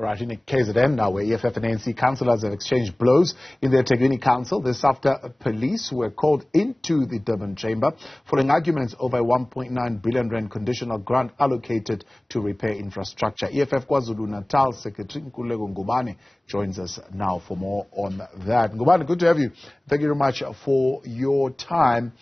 Right, in KZN now, where EFF and ANC councillors have exchanged blows in the eThekwini Council. This after police were called into the Durban chamber following arguments over a 1.9 billion rand conditional grant allocated to repair infrastructure. EFF KwaZulu-Natal Secretary Nkululeko Ngubane joins us now for more on that. Ngubane, good to have you. Thank you very much for your time.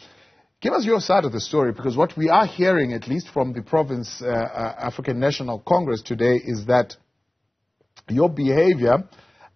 Give us your side of the story because what we are hearing, at least from the Province uh, uh, African National Congress today, is that your behavior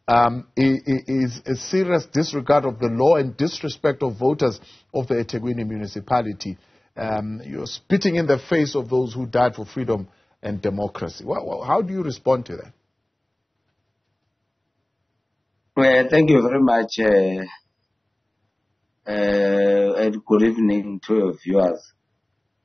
um, is a serious disregard of the law and disrespect of voters of the eThekwini municipality. Um, you're spitting in the face of those who died for freedom and democracy. Well, how do you respond to that? Well, thank you very much, uh, uh, and good evening to your viewers.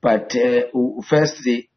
But uh, firstly,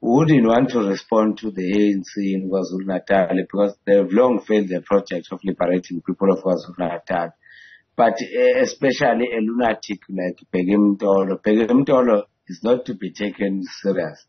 wouldn't want to respond to the ANC in KwaZulu-Natal because they've long failed the project of liberating people of KwaZulu-Natal. But eh, especially a lunatic like. Bheki is not to be taken serious.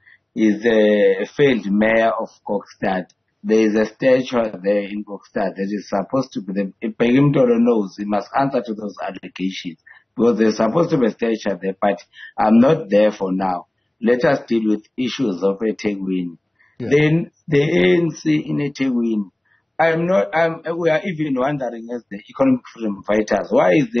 He's a failed mayor of Kokstad. There is a statue there in Kokstad that is supposed to be the Bheki Mtolo knows he must answer to those allegations because there's supposed to be a statue there, but I'm not there for now let us deal with issues of eThekwini. Yeah. Then the ANC in eThekwini, I'm not, I'm, we are even wondering as the economic freedom fighters, why is the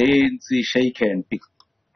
ANC shaken?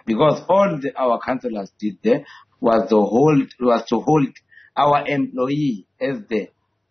Because all the, our councillors did there was to hold, was to hold our employee as the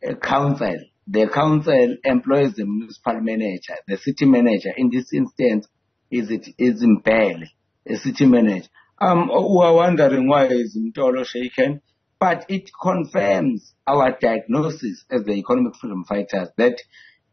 uh, council. The council employs the municipal manager, the city manager. In this instance, is it is Mbele, a city manager. Um, we are wondering why is Mtolo shaken, but it confirms our diagnosis as the economic freedom fighters that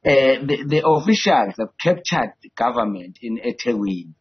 uh, the, the, officials have captured the government in eThekwini.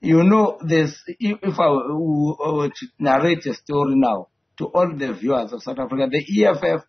You know, this, if, if I were to narrate a story now to all the viewers of South Africa, the EFF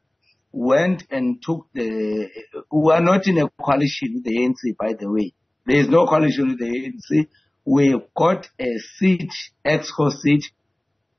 went and took the, we are not in a coalition with the ANC, by the way. There is no coalition with the ANC we got a seat, exco seat.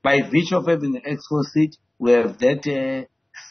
By virtue of having an exco seat, we have that uh,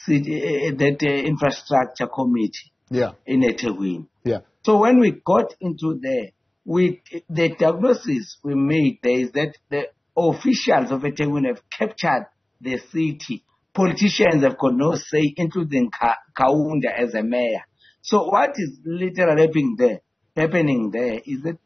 seat, uh, that uh, infrastructure committee yeah. in eThekwini. Yeah. So when we got into there, we the diagnosis we made there is that the officials of eThekwini have captured the city. Politicians have got no say, including Ka- Kaunda as a mayor. So what is literally happening there? Happening there is that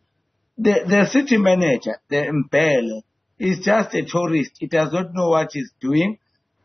the, the city manager, the Mbele, is just a tourist. He does not know what he's doing.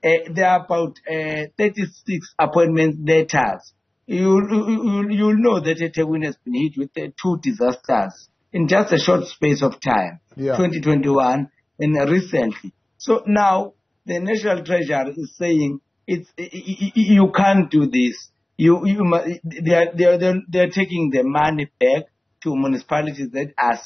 Uh, there are about uh, 36 appointment letters. You, you, you'll know that eThekwini has been hit with uh, two disasters in just a short space of time, yeah. 2021 and recently. So now the National Treasury is saying it's, you can't do this. You, you, they are, they are, they are taking the money back to municipalities that are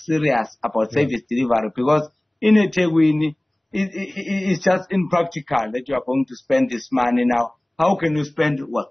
serious about yeah. service delivery because in eThekwini, it, it, it's just impractical that you are going to spend this money now. How can you spend what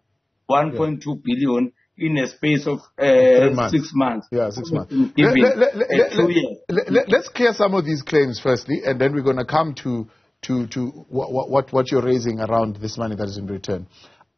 1.2 yeah. billion in a space of uh, months. six months? Yeah, six months. Let, let, let, let, let's clear some of these claims firstly, and then we're going to come to to to what, what what you're raising around this money that is in return.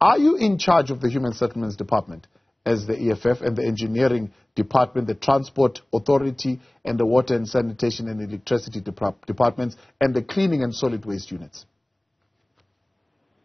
Are you in charge of the Human Settlements Department? As the EFF and the engineering department, the transport authority, and the water and sanitation and electricity departments, and the cleaning and solid waste units?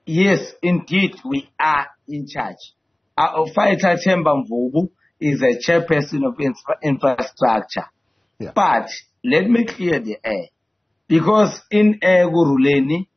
Yes, indeed, we are in charge. Our fighter Themba Mvubu is a chairperson of infrastructure. Yeah. But let me clear the air. Because in Ekurhuleni,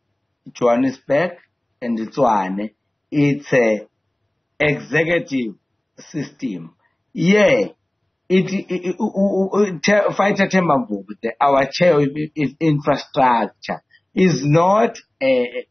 Johannesburg, and Tshwane, it's a executive system. Yeah, it, it, it, Fighter Mvubu, our chair of infrastructure, is not a,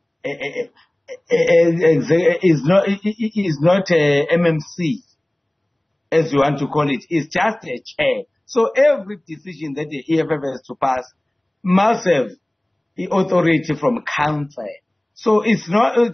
is not is not a MMC, as you want to call it. It's just a chair. So every decision that the EFF has to pass must have authority from council. So it's not uh,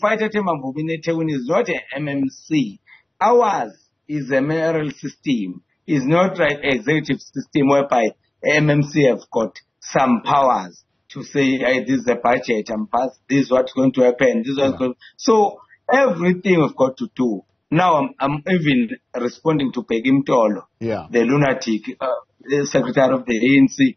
Fighter Themba Mvubu is not an MMC. Ours is a mayoral system, is not like executive system whereby MMC have got some powers to say, hey, this is a budget and pass, this is what's going to happen, this is what's yeah. going So everything we've got to do Now I'm, I'm even responding to Bheki Mtolo, Yeah. the lunatic uh, the secretary of the ANC,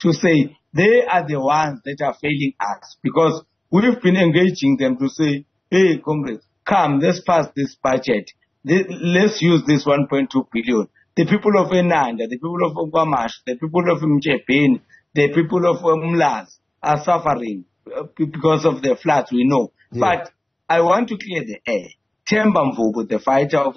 to say they are the ones that are failing us because we've been engaging them to say, hey, Congress, come, let's pass this budget. Let's use this 1.2 billion. The people of Inanda, the people of Ogamash, the people of Mchepeni, the people of Mlas are suffering uh, because of the floods, we know. Yeah. But I want to clear the air. Themba Mvubu, the fighter of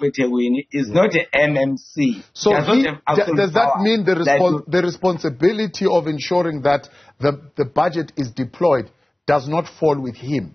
eThekwini, is not a MMC. So Does he, does that mean the, the responsibility of ensuring that the, the budget is deployed does not fall with him?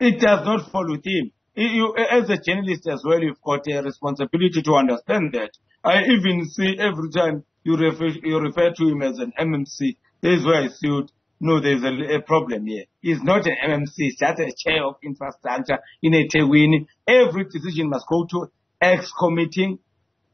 It does not fall with him. You- you- as a journalist as well, you've got a responsibility to understand that. I even see every time you refer, you refer to him as an MMC, this is where I see it. No, there's a, a problem here. He's not an MMC, he's just a chair of infrastructure in eThekwini. Every decision must go to X committee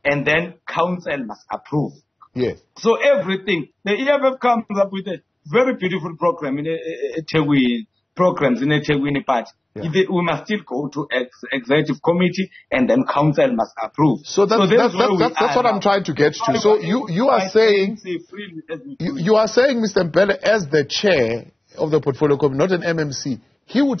and then council must approve. Yes. So everything, the EFF comes up with a very beautiful program in a, a, eThekwini, programs in eThekwini part. Yeah. They- We must still go to ex, executive committee and then council must approve. So that's, this that's, that's, that's, that's what I'm trying to get to. So you, you are saying, say freely as we you, you are saying, Mr. Mbele, as the chair of the portfolio committee, not an MMC, he would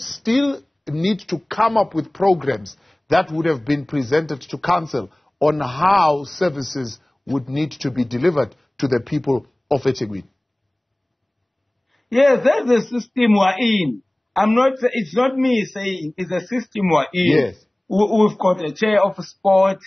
still need to come up with programs that would have been presented to council on how services would need to be delivered to the people of eThekwini. Yes, that's the system we're in. I'm not, it's not me saying, it's a system we're in. Yes. We- We've got a chair of sport,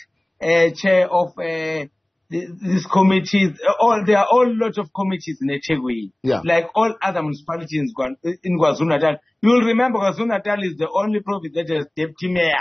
a chair of uh, these committees. All there are all lot of committees in eThekwini. Yeah. Like all other municipalities in, KwaZulu Natal. You'll remember KwaZulu Natal is the only province that has deputy mayors.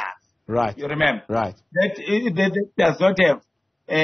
Right. You remember? Right. that, uh, that, does not have uh,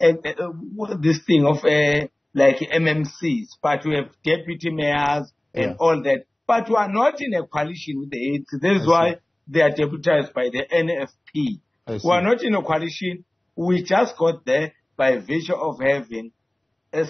uh, uh, this thing of uh, like MMCs, but we have deputy mayors and Yeah. all that. But we are not in a coalition with the ANC. That is I why see. they are deputized by the NFP. We are not in a coalition. We just got there by virtue of having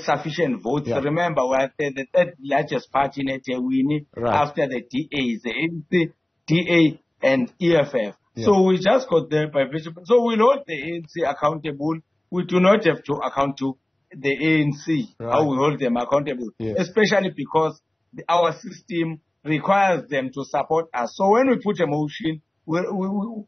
sufficient votes. Yeah. Remember, we are the, third largest party in eThekwini Right. after the DAs, the ANC, DA, and EFF. Yeah. So we just got there by virtue. So we hold the ANC accountable. We do not have to account to the ANC, Right. how we hold them accountable, Yes. especially because the, our system requires them to support us. So when we put a motion, we, we, we,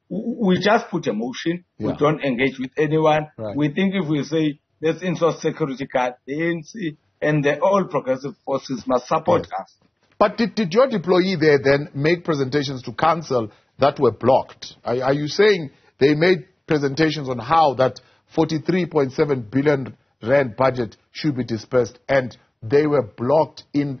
we just put a motion. We don't engage with anyone. Right. We think if we say let's install security guard, the ANC and the all progressive forces must support Yes. us. But did, did your deployee there then make presentations to council that were blocked? Are, are you saying they made presentations on how that 43.7 billion rand budget should be dispersed and they were blocked in,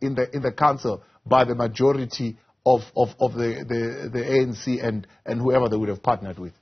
in, the, in the council by the majority of, of, of the, the, the ANC and, and whoever they would have partnered with?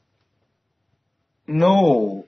No.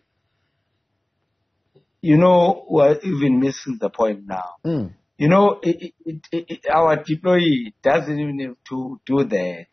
You know, we're even missing the point now. Mm. You know, it, it, it, our deployee doesn't even have to do that.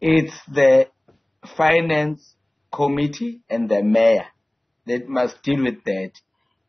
It's the finance committee and the mayor that must deal with that.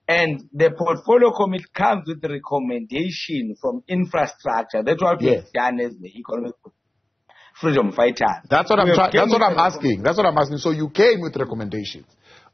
And the portfolio committee comes with the recommendation from infrastructure. That's what Yes. we've done as the economic freedom fighters. That's what I'm We trying. That's what I'm asking. That's what I'm asking. So you came with recommendations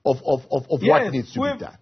of, of, of, of what needs to be done.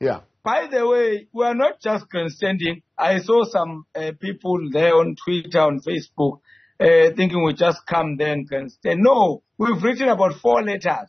Yeah. By the way, we are not just grandstanding. I saw some uh, people there on Twitter, on Facebook, uh, thinking we just come there and grandstand. No, we've written about four letters.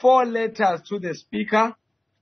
Four letters to the speaker,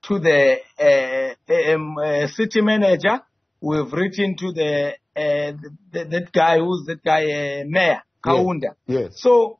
to the uh, um, uh, city manager. We've written to the, uh, the that guy who's that guy, uh, mayor, Kaunda. Yes. So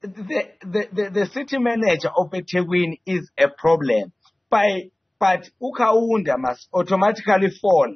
the, the, the, the city manager of eThekwini is a problem. By, but Ukaunda must automatically fall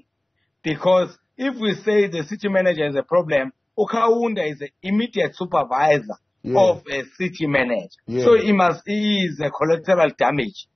because if we say the city manager is a problem, Ukaunda is the immediate supervisor Yes. of a city manager. Yes. So he must, he is a collateral damage.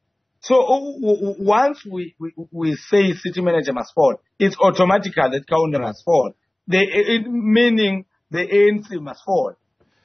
So once we, we, we say city manager must fall, it's automatic that Kaunda must fall. The, it, meaning the ANC must fall.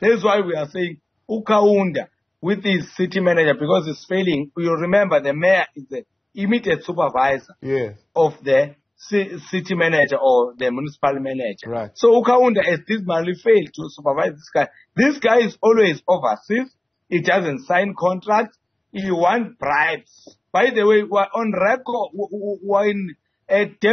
That's why we are saying Ukaunda with his city manager because it's failing. You remember the mayor is the immediate supervisor Yes. of the city manager or the municipal manager. Right. So Ukaunda has dismally failed to supervise this guy. This guy is always overseas. He doesn't sign contracts. He wants bribes. By the way, we're on record. We're in a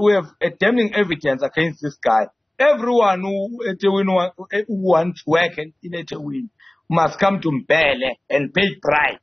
we have a damning evidence against this guy. Everyone who, who wants work in Ethekwini must come to Mbele and pay bribe.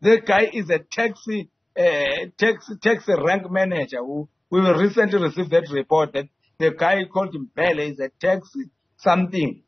The guy is a taxi, uh, taxi, taxi rank manager who we recently received that report that the guy called Mbele is a taxi something.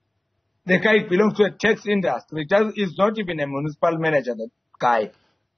The guy belongs to a tax industry. Does, he's not even a municipal manager, that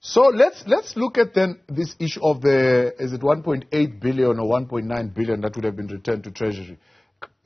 So let's let's look at then this issue of the is it 1.8 billion or 1.9 billion that would have been returned to Treasury.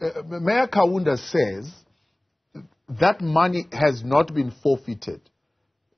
Uh, Mayor Kaunda says that money has not been forfeited.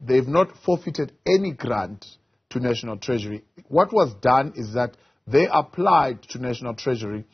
They've not forfeited any grant to National Treasury. What was done is that they applied to National Treasury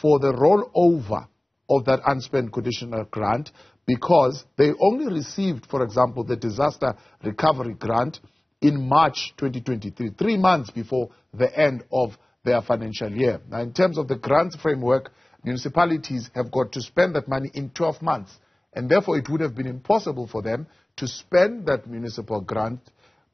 for the rollover of that unspent conditional grant because they only received, for example, the disaster recovery grant in March 2023, three months before the end of their financial year. Now, in terms of the grants framework, municipalities have got to spend that money in 12 months, and therefore it would have been impossible for them to spend that municipal grant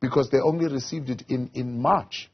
because they only received it in, in March.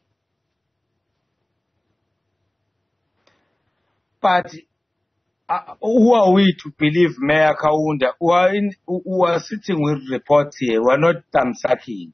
But uh, who are we to believe Mayor Kaunda? Who are, in, are sitting with reports here, we're not thumbsucking.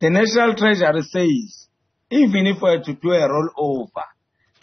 The National Treasury says, even if we were to do a rollover,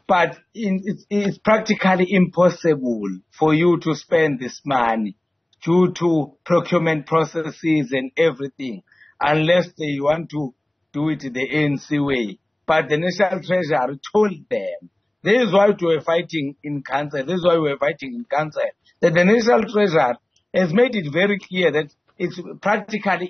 but in, it's, it's practically impossible for you to spend this money due to procurement processes and everything, unless they want to do it the ANC way. But the National Treasury told them this is why we were fighting in council. This is why we were fighting in council. That the National Treasury has made it very clear that it's practically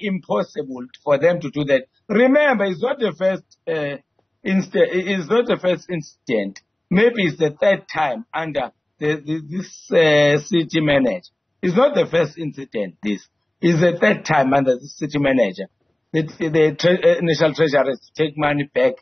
impossible for them to do that. Remember, it's not the first uh. It's not the first incident. Maybe it's the third time under the, the, this uh, city manager. It's not the first incident. This is the third time under the city manager. The, the tre- uh, national treasury has to take money back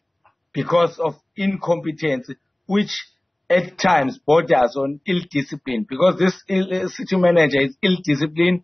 because of incompetence which at times borders on ill discipline because this Ill, uh, city manager is ill disciplined.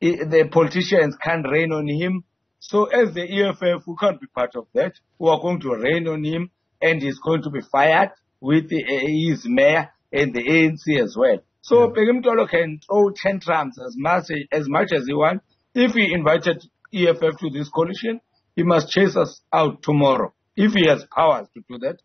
The politicians can't rain on him. So as the EFF, we can't be part of that. We are going to rain on him and he's going to be fired with the, uh, his mayor and the ANC as well. So yeah. Bheki can throw tantrums as much, as much as he wants. If he invited EFF to this coalition, he must chase us out tomorrow. If he has powers to do that,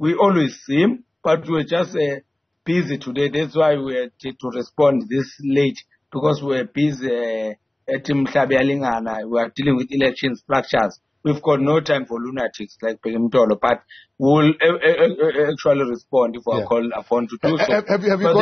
we always see him, but we're just uh, busy today. That's why we had to respond this late because we're busy uh, at Mhlabi We are dealing with election structures. We've got no time for lunatics like Bheki Mtolo, but we'll uh, uh, actually respond if we are yeah. called upon to do so. Have, have, you, have, you got,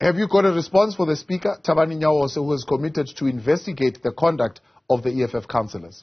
have, you, got a response for the Speaker, Thabani Nyawo, who has committed to investigate the conduct of the EFF councillors?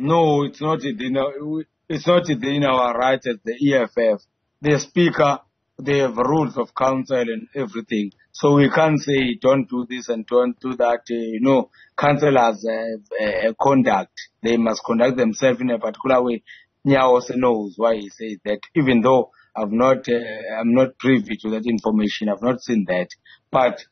No, it's not in our, it's not our rights as the EFF. The speaker, they have rules of council and everything. So we can't say don't do this and don't do that. Uh, you know, councillors have uh, conduct. They must conduct themselves in a particular way. Nya also knows why he says that, even though I've not, uh, I'm not privy to that information. I've not seen that. But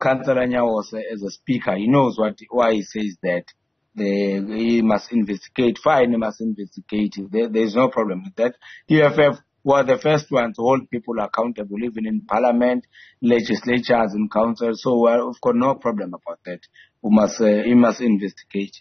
Councillor Nyawo as a speaker, he knows what, why he says that the, he must investigate. Fine, he must investigate. There, there's no problem with that. EFF were the first one to hold people accountable, even in parliament, legislatures, and council. So uh, we've got no problem about that. We must, uh, he must investigate.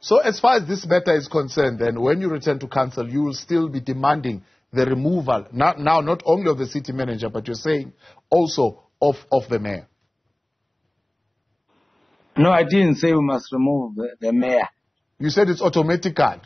So as far as this matter is concerned, then when you return to council, you will still be demanding the removal, not, now not only of the city manager, but you're saying also of, of the mayor. No, I didn't say we must remove the, the mayor. You said it's automatical.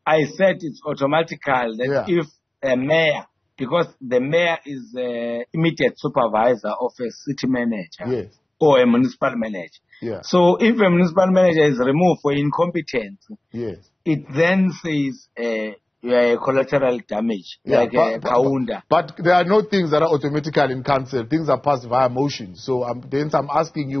I said it's automatical that yeah. if a mayor, because the mayor is the immediate supervisor of a city manager yes. or a municipal manager. Yeah. So if a municipal manager is removed for incompetence, yes. it then says uh, yeah, collateral damage, yeah, like but, uh, Kaunda. But, but, there are no things that are automatically in council. Things are passed via motion. So um, then I'm asking you,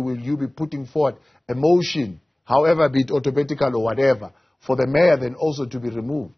will you be putting forward a motion, however be it automatical or whatever, for the mayor then also to be removed?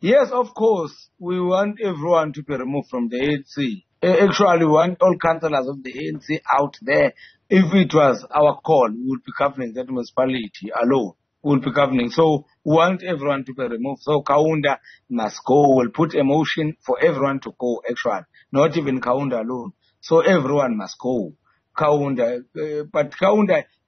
Yes, of course. We want everyone to be removed from the ANC. Actually, we want all councillors of the ANC out there. If it was our call, we would be governing that municipality alone. Would be governing. So we want everyone to be removed. So Kaunda must go. We'll put a motion for everyone to go, actually. Not even Kaunda alone. So everyone must go. Kaunda. Uh, but Kaunda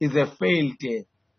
is a failed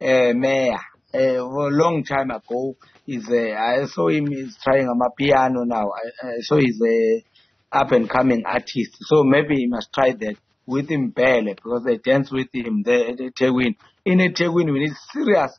uh, mayor. Uh, a long time ago, is I saw him is trying on my piano now. I, I saw he's a up and coming artist. So maybe he must try that with him Mbele because they dance with him there at Ethekwini. In Ethekwini, we need serious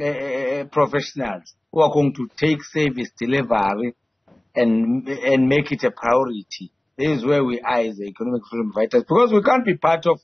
uh, professionals who are going to take service delivery and and make it a priority. This is where we are as economic freedom fighters because we can't be part of.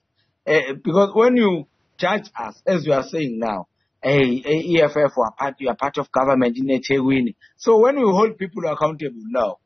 Uh, because when you judge us, as you are saying now, hey, EFF, are part, you are part of government in Ethekwini. So when we hold people accountable now,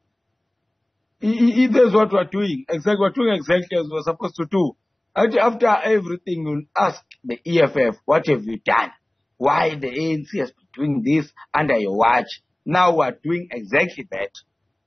it is what we're doing. Exactly, we're doing exactly as we're supposed to do. After everything, you'll ask the EFF, what have you done? Why the ANC has been doing this under your watch? Now we're doing exactly that.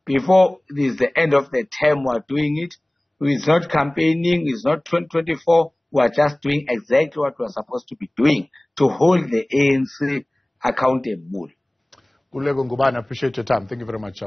Before this is the end of the term, we're doing it. It's not campaigning, it's not 2024. We're just doing exactly what we're supposed to be doing to hold the ANC accountable. Nkululeko Ngubane, appreciate your time. Thank you very much.